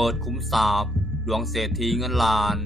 เปิดคุ้มทรัพย์ดวงเศรษฐีเงินล้าน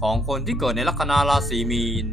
ของคนที่เกิดในลัคนาราศีมีน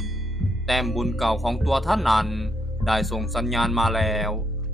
แต้มบุญเก่าของตัวท่านนั้นได้ส่งสัญญาณมาแล้ว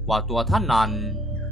ว่าตัวท่านนั้น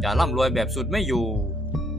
จะร่ำรวยแบบสุดไม่อยู่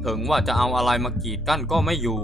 ถึงว่าจะเอาอะไรมากีดกั้นก็ไม่อยู่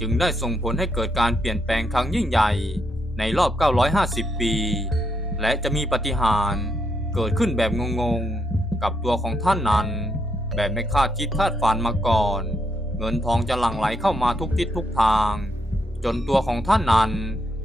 จึงได้ส่งผลให้เกิดการเปลี่ยนแปลงครั้งยิ่งใหญ่ในรอบ 950 ปี และจะมีปาฏิหาริ์เกิดขึ้นแบบงงๆ กับตัวของท่านนั้น แบบไม่คาดคิดคาดฝันมาก่อน เงินทองจะหลั่งไหลเข้ามาทุกทิศทุกทาง จนตัวของท่านนั้น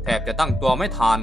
แทบจะตั้งตัวไม่ทัน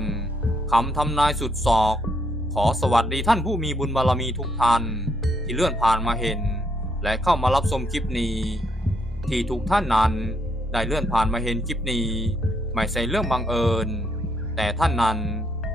คำทำนายสุดศอก ขอสวัสดีท่านผู้มีบุญบารมีทุกท่าน ที่เลื่อนผ่านมาเห็น และเข้ามารับชมคลิปนี้ ที่ทุกท่านนั้นได้เลื่อนผ่านมาเห็นคลิปนี้ ไม่ใช่เรื่องบังเอิญ แต่ท่านนั้น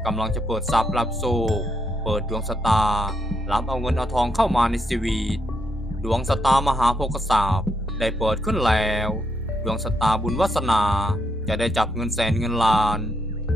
กำลังจะเปิดทรัพย์รับโชคเปิดดวงสตาร์รับเอาเงินเอาทองเข้ามาในชีวิต ดวงสตาร์มหาโภคทรัพย์ ได้เปิดขึ้นแล้วดวงสตาบุญวาสนาจะได้จับเงินแสนเงินล้าน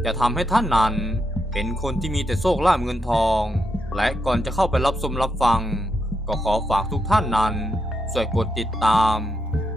จะทำให้ท่านนั้น เป็นคนที่มีแต่โชคลาภเงินทอง และก่อนจะเข้าไปรับชมรับฟัง ก็ขอฝากทุกท่านนั้นช่วยกดติดตาม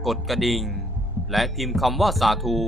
กดกระดิ่ง และพิมพ์คำว่าสาธุ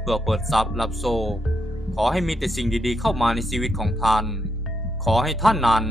เพื่อเปิดทรัพย์รับโชคขอให้มีแต่สิ่งดีๆเข้ามาในชีวิตของท่าน ขอให้ท่านนั้น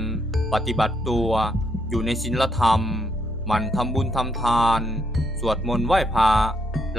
ปฏิบัติตัวอยู่ในศีลธรรม มันทำบุญทำทาน สวดมนต์ไหว้พระ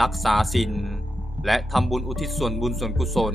รักษาศีลและทำบุญอุทิศส่วนบุญส่วนกุศล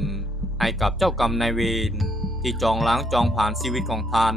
ให้กับเจ้ากรรมนายเวรที่จองล้างจองผ่านชีวิตของท่าน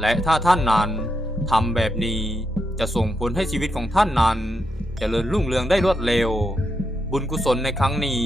และถ้าท่านนั้นทำแบบนี้จะส่งผลให้ชีวิตของท่านนั้นเจริญรุ่งเรืองได้รวดเร็ว บุญกุศลในครั้งนี้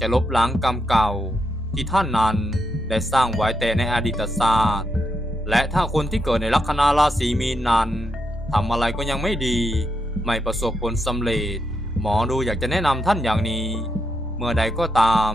จะลบล้างกรรมเก่า ที่ท่านนั้นได้สร้างไว้แต่ในอดีตศาสตร์และถ้าคนที่เกิดในลัคนาราศีมีนนั้น ทำอะไรก็ยังไม่ดี ไม่ประสบผลสำเร็จ หมอดูอยากจะแนะนำท่านอย่างนี้ เมื่อใดก็ตาม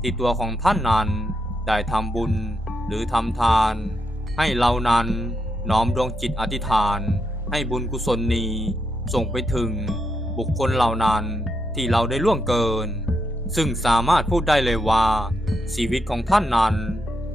ที่ตัวของท่านนั้น ได้ทำบุญหรือทำทาน ให้เรานั้นน้อมดวงจิตอธิษฐาน ให้บุญกุศลนี้ส่งไปถึงบุคคลเหล่านั้นที่เราได้ล่วงเกิน ซึ่งสามารถพูดได้เลยว่า ชีวิตของท่านนั้น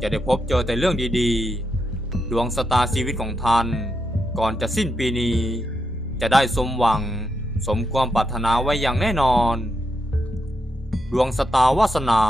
จะได้พบเจอแต่เรื่องดีๆ ดวงสตาร์ชีวิตของท่าน ก่อนจะสิ้นปีนี้ จะได้สมหวัง สมความปรารถนาไว้อย่างแน่นอน ดวงสตาร์วาสนา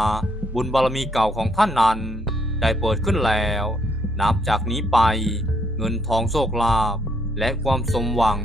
บุญบารมีเก่าของท่านนั้น ได้เปิดขึ้นแล้ว นับจากนี้ไปเงินทองโชคลาภและความสมหวัง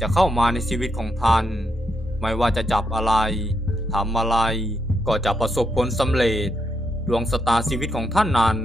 จะเข้ามาในชีวิตของท่าน ไม่ว่าจะจับอะไรทำอะไรก็จะประสบผลสำเร็จ ดวงสตาร์ชีวิตของท่านนั้น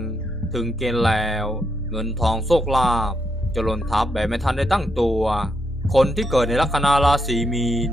ถึงเกณฑ์แล้ว เงินทองโชคลาภ จะหล่นทับแบบไม่ทันได้ตั้งตัว คนที่เกิดในลัคนาราศีมีน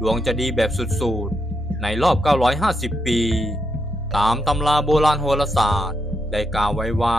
ดวงจะดีแบบสุดๆ ในรอบ 950 ปี ตามตำราโบราณโหราศาสตร์ ได้กล่าวไว้ว่า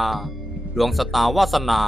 ดวงสตาร์วาสนา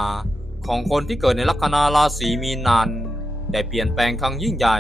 ของคนที่เกิดในลัคนาราศีมีนนั้นได้เปลี่ยนแปลงครั้งยิ่งใหญ่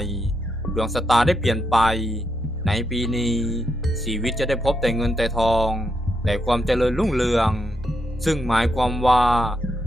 ดวงสตาร์ได้เปลี่ยนไป ในปีนี้ชีวิตจะได้พบแต่เงินแต่ทอง แต่ความเจริญรุ่งเรือง ซึ่งหมายความว่า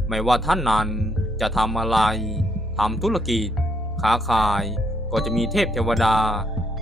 ไม่ว่าท่านนั้นจะทำอะไรทำธุรกิจค้าขายก็จะมีเทพเทวดา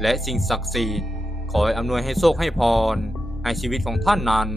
และสิ่งศักดิ์สิทธิ์คอยอำนวยให้โชคให้พร ให้ชีวิตของท่านนั้น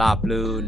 ราบรื่น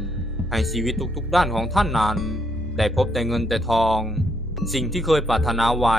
ให้ชีวิตทุกๆด้านของท่านนั้น ได้พบแต่เงินแต่ทอง สิ่งที่เคยปรารถนาไว้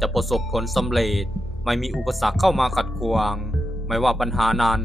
จะประสบผลสำเร็จ ไม่มีอุปสรรคเข้ามาขัดขวาง ไม่ว่าปัญหานั้น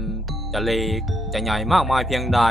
จะเล็กจะใหญ่มากมายเพียงใด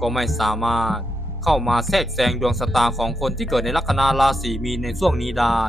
ก็ไม่สามารถ เข้ามาแทรกแซงดวงชะตาของคนที่เกิดในลัคนาราศีมีนในช่วงนี้ได้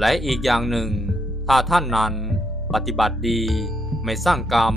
และอีกอย่างหนึ่ง ถ้าท่านนั้นปฏิบัติดี ไม่สร้างกรรม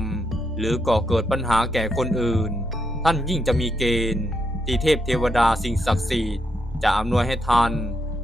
หรือก่อเกิดปัญหาแก่คนอื่น ท่านยิ่งจะมีเกณฑ์ที่เทพเทวดาสิ่งศักดิ์สิทธิ์จะอำนวยให้ท่าน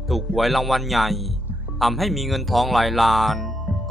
ถูกหวยรางวัลใหญ่ทำให้มีเงินทองหลายล้าน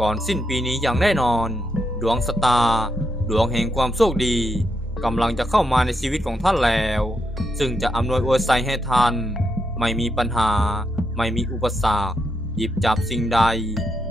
ก่อนสิ้นปีนี้อย่างแน่นอน ดวงสตา ดวงแห่งความโชคดี กำลังจะเข้ามาในชีวิตของท่านแล้ว ซึ่งจะอำนวยอวยไซให้ท่าน ไม่มีปัญหา ไม่มีอุปสรรค หยิบจับสิ่งใด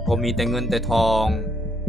ก็มีแต่เงินแต่ทอง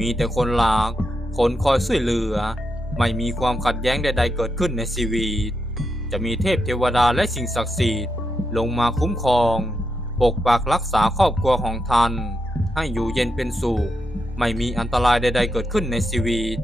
มีแต่คนรัก คนคอยช่วยเหลือ ไม่มีความขัดแย้งใด ๆ เกิดขึ้นในชีวิต จะมีเทพเทวดาและสิ่งศักดิ์สิทธิ์ลงมาคุ้มครอง ปกปักรักษาครอบครัวของท่าน ให้อยู่เย็นเป็นสุข ไม่มีอันตรายใด ๆ เกิดขึ้นในชีวิต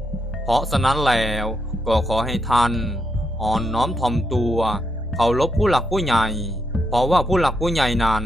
เพราะฉะนั้นแล้ว ก็ขอให้ท่านอ่อนน้อมถ่อมตัวเคารพผู้หลักผู้ใหญ่ เพราะว่าผู้หลักผู้ใหญ่นั้น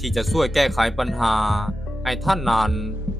ที่จะช่วยแก้ไขปัญหา ให้ท่านนั้น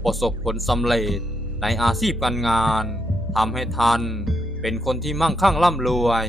ประสบผลสำเร็จในอาชีพการงานทำให้ท่านเป็นคนที่มั่งคั่งร่ำรวย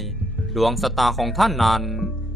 ดวงสตาของท่านนั้น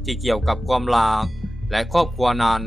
ที่เกี่ยวกับความรักและครอบครัวนั้น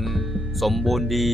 สมบูรณ์ดี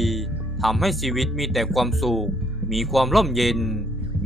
ทำให้ชีวิตมีแต่ความสุข มีความร่มเย็น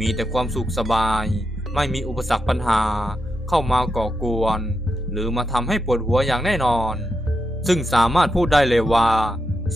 มีแต่ความสุขสบาย ไม่มีอุปสรรคปัญหาเข้ามาก่อกวน หรือมาทำให้ปวดหัวอย่างแน่นอน ซึ่งสามารถพูดได้เลยว่า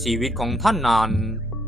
ชีวิตของท่านนั้น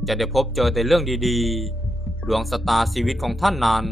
จะได้พบเจอแต่เรื่องดีๆ ดวงสตาร์ชีวิตของท่านนั้น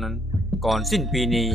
ก่อนสิ้นปีนี้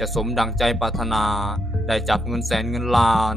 จะสมดังใจปรารถนาได้จับเงินแสนเงินล้าน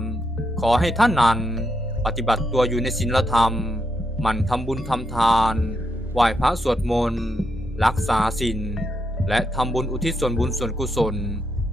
ขอให้ท่านนั้นปฏิบัติตัวอยู่ในศีลธรรมหมั่นทำบุญทำทาน ไหว้พระสวดมนต์ รักษาศีล และทำบุญอุทิศส่วนบุญส่วนกุศล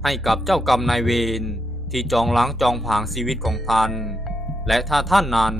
ให้กับเจ้ากรรมนายเวรที่จองล้างจองผางชีวิตของท่าน และถ้าท่านนั้น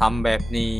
ทำแบบนี้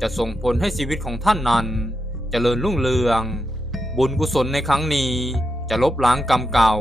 จะส่งผลให้ชีวิตของท่านนั้นเจริญรุ่งเรือง บุญกุศลในครั้งนี้จะลบล้างกรรมเก่า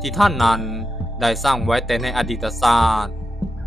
ที่ท่านนั้นได้สร้างไว้แต่ในอดีตศาสตร์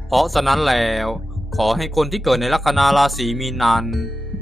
เพราะฉะนั้นแล้วขอให้คนที่เกิดในลัคนาราศีมีนั้น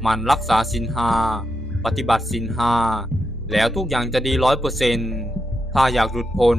มันรักษาสินหา ปฏิบัติสินหา แล้วทุกอย่างจะดีร้อยเปอร์เซนต์ถ้าอยากหลุดพ้น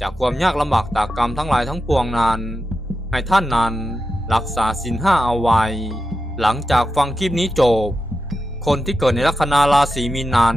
จากความยากลำบากตากกรรมทั้งหลายทั้งปวงนั้น ให้ท่านนั้นรักษาสินห้าเอาไว้ หลังจากฟังคลิปนี้จบ คนที่เกิดในลัคนาราศีมีนนั้น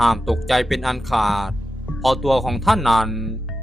ห้ามตกใจเป็นอันขาดเพอตัวของท่านนั้น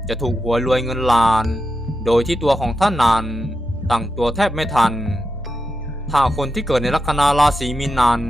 จะถูกหวยรวยเงินล้าน โดยที่ตัวของท่านนั้นตั้งตัวแทบไม่ทัน ถ้าคนที่เกิดในลัคนาราศีมีนนั้น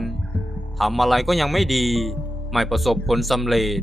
ทำอะไรก็ยังไม่ดี ไม่ประสบผลสำเร็จ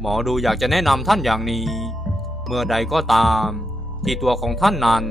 หมอดูอยากจะแนะนำท่านอย่างนี้ เมื่อใดก็ตาม ที่ตัวของท่านนั้น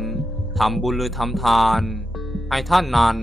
ทำบุญหรือทำทาน ให้ท่านนั้น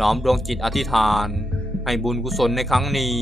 น้อมดวงจิตอธิษฐาน ให้บุญกุศลในครั้งนี้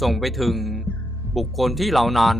ส่งไปถึงบุคคลที่เหล่านั้น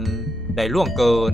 ได้ล่วงเกิน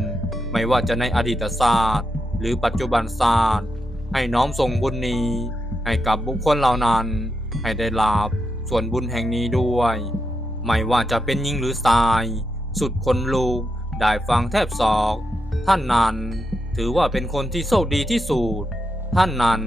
ไม่ว่าจะในอดีตศาสตร์ หรือปัจจุบันศาสตร์ ให้น้อมส่งบุญนี้ ให้กับบุคคลเหล่านั้น ให้ได้ลาบส่วนบุญแห่งนี้ด้วย ไม่ว่าจะเป็นหญิงหรือชาย สุดคนลูกได้ฟังแทบศอก ท่านนั้นถือว่าเป็นคนที่โชคดีที่สุด ท่านนั้น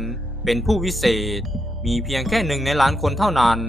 เป็นผู้วิเศษ มีเพียงแค่หนึ่งในล้านคนเท่านั้น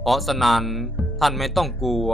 เพราะฉะนั้นท่านไม่ต้องกลัว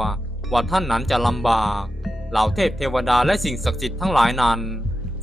ว่าท่านนั้นจะลำบาก เหล่าเทพเทวดาและสิ่งศักดิ์สิทธิ์ทั้งหลายนั้น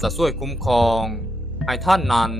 จะช่วยคุ้มครอง ให้ท่านนั้น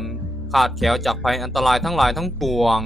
ขาดแคล้วจากภัยอันตรายทั้งหลายทั้งปวง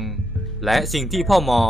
และสิ่งที่พ่อหมอ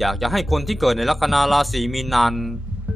อยากจะให้คนที่เกิดในลัคนาราศีมีนนั้น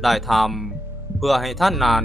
ได้ทำเพื่อให้ท่านนั้น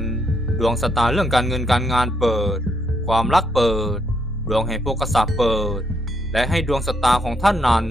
ดวงสตาร์เรื่องการเงินการงานเปิด ความรักเปิด ดวงแห่งโภกทรัพย์เปิด และให้ดวงสตาร์ของท่านนั้น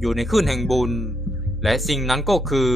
อยู่ในคลื่นแห่งบุญ และสิ่งนั้นก็คือ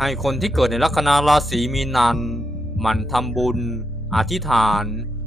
ให้คนที่เกิดในลัคนาราศีมีนนั้นมันทำบุญ อธิษฐาน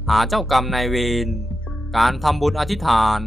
หาเจ้ากรรมนายเวรการทำบุญอธิษฐาน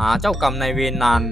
หาเจ้ากรรมนายเวรนั้น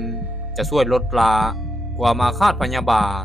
จะช่วยลดละ กว่ามาคาดพยาบาท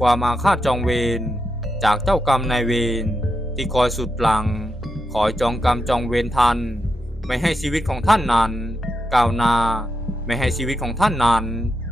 กว่ามาคาดจองเวร จากเจ้ากรรมนายเวรที่คอยสุดหลังคอยจองกรรมจองเวรทัน ไม่ให้ชีวิตของท่านนั้นก้าวหน้าไม่ให้ชีวิตของท่านนั้น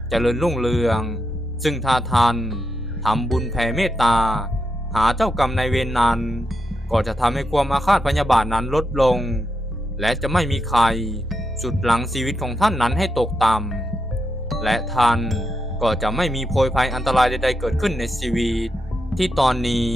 เจริญรุ่งเรือง ซึ่งถ้าท่านทำบุญแผ่เมตตา หาเจ้ากรรมนายเวรนั้น ก็จะทำให้ความอาฆาตพยาบาทนั้นลดลง และจะไม่มีใครสุดหลังชีวิตของท่านนั้นให้ตกต่ำและท่าน ก็จะไม่มีโพยภัยอันตรายใดๆเกิดขึ้นในชีวิต ที่ตอนนี้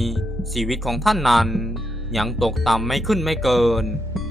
ชีวิตของท่านนั้นยังตกต่ำไม่ขึ้นไม่เกิน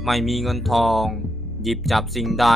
ไม่มีเงินทอง หยิบจับสิ่งใด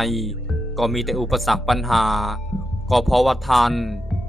ก็มีแต่อุปสรรคปัญหา ก็เพราะว่าท่าน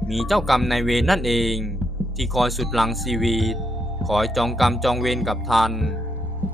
มีเจ้ากรรมนายเวรนั่นเอง ที่คอยสุดหลังชีวิตคอยจองกรรมจองเวรกับท่าน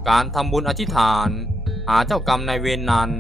การทำบุญอธิษฐาน หาเจ้ากรรมนายเวรนั้น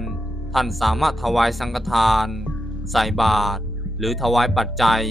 ท่านสามารถถวายสังฆทาน ใส่บาตร รือถวายปัจจัย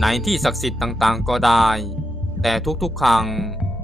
ในที่ศักดิ์สิทธิ์ต่างๆก็ได้ แต่ทุกๆครั้ง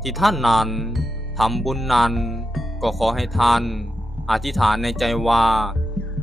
ที่ท่านนั้นทำบุญนั้น ก็ขอให้ท่าน อธิษฐานในใจว่า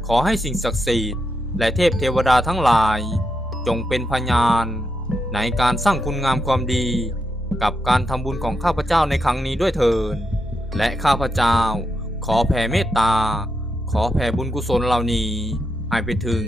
ขอให้สิ่งศักดิ์สิทธิ์และเทพเทวดาทั้งหลาย จงเป็นพยานในการสร้างคุณงามความดี กับการทำบุญของข้าพเจ้าในครั้งนี้ด้วยเถิดและข้าพเจ้า ขอแผ่เมตตา ขอแผ่บุญกุศลเหล่านี้ให้ไปถึง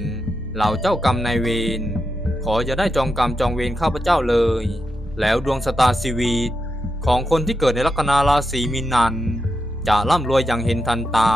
เหล่าเจ้ากรรมนายเวรขอจะได้จองกรรมจองเวรข้าพเจ้าเลย แล้วดวงสตาชีวิตของคนที่เกิดในลัคนาราศีมีนนั้นจะร่ำรวยอย่างเห็นทันตา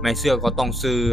ไม่เชื่อก็ต้องเชื่อ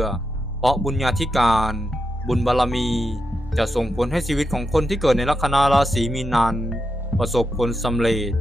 เพราะบุญญาธิการ บุญบารมี จะส่งผลให้ชีวิตของคนที่เกิดในลัคนาราศีมีนนั้นประสบผลสำเร็จ